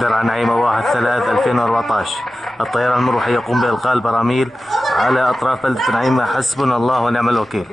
درع نعيمة 1 3 2014 الطيران المروحي يقوم بإلقاء البراميل على أطراف بلدة نعيمة حسبنا الله ونعم الوكيل.